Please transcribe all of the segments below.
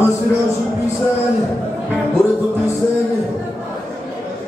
Máme si další píseň, bude to píseň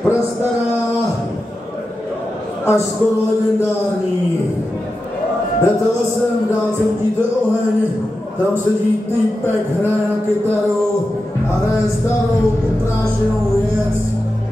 prastará, až skoro legendární. Jdete lesem, dál se vidíte oheň, tam sedí týpek, hraje na kytaru a hraje starou utrášenou věc.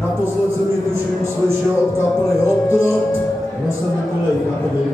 Naposled jsem ji tuším slyšel od kapely Hot Rod, no jsem na kolejích, na tobě.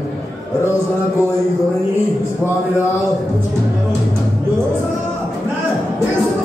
Roz na kolejích, to není, schválně dál. Počkej, jo, Roza! Yes.